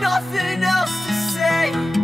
nothing else to say.